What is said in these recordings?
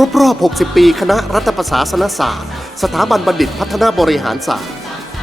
ครบรอบ 60 ปี คณะรัฐประศาสนศาสตร์ สถาบันบัณฑิตพัฒนาบริหารศาสตร์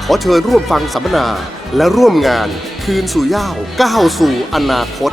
ขอเชิญร่วมฟังสัมมนาและร่วมงานคืนสู่ย่าวก้าวสู่อนาคต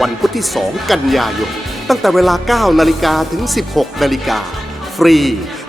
วันพุธที่ 2 กันยายน ตั้งแต่เวลา 9 นาฬิกาถึง 16 นาฬิกา ฟรี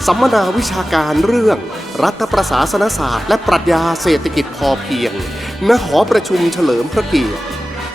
สัมมนาวิชาการเรื่อง รัฐประศาสนศาสตร์ และปรัชญาเศรษฐกิจพอเพียง ณ หอประชุมเฉลิมพระเกียรติ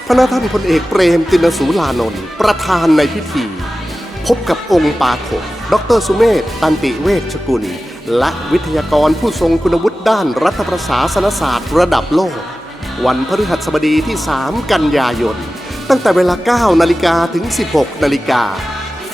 พระนาท่านพลเอกเปรมตินสูลานนท์ประธานในพิธี พบกับองค์ปาถกดรสุเมธตันติเวชกุล และวิทยากรผู้ทรงคุณวุฒิด้านรัฐประศาสนศาสตร์ระดับโลก วันพฤหัสบดีที่ 3 กันยายน ตั้งแต่เวลา 9 นาฬิกาถึง 16 นาฬิกา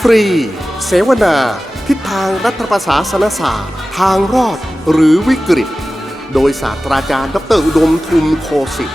ฟรี เสวนา ทิศทางรัฐประศาสนศาสตร์ ทางรอดหรือวิกฤต โดยศาสตราจารย์ ดรอุดมทุมโคสิท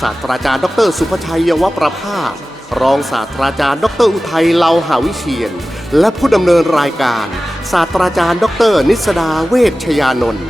ศาสตราจารย์ ดร สุภชัยยวประภาส รองศาสตราจารย์ ดรอุทัยเลาหาวิเชียน และผู้ดำเนินรายการ ศาสตราจารย์ ดร นิสดาเวชชยานนท์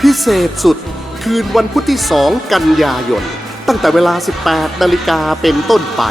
พิเศษสุดคืนวันพุธที่ 2 กันยายน ตั้งแต่เวลา 18 นาฬิกาเป็นต้นไป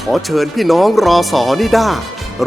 ขอเชิญพี่น้องรอสอนิด้า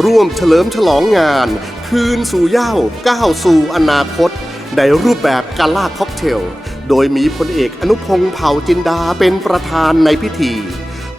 ร่วมเฉลิมฉลองงาน คืนสู่เย้าก้าวสู่อนาคต ในรูปแบบกาล่าค็อกเทล โดยมีพลเอกอนุพงศ์เผ่าจินดาเป็นประธานในพิธี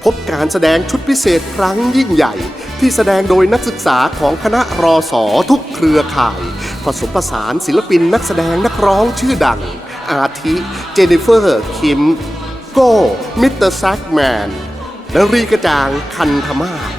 พบการแสดงชุดพิเศษครั้งยิ่งใหญ่ ที่แสดงโดยนักศึกษาของคณะรอสอทุกเครือข่าย ผสมผสานศิลปินนักแสดงนักร้องชื่อดัง อาทิ เจนนิเฟอร์ คิม โก้ มิสเตอร์แซกแมนนรีกระจาง คันธมาศ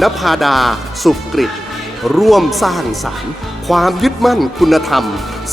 นภาดา สุกฤตร่วมสร้างสรรค์ ความยึดมั่นคุณธรรม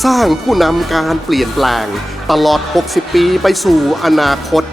สร้างผู้นำการเปลี่ยนแปลง ตลอด 60 ปีไปสู่อนาคต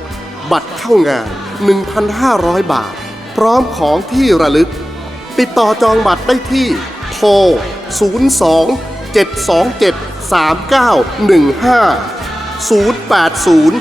บัตรเข้างาน 1,500 บาท พร้อมของที่ระลึก ติดต่อจองบัตรได้ที่โทร 02 727 3915 080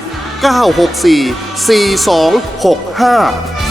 964 4265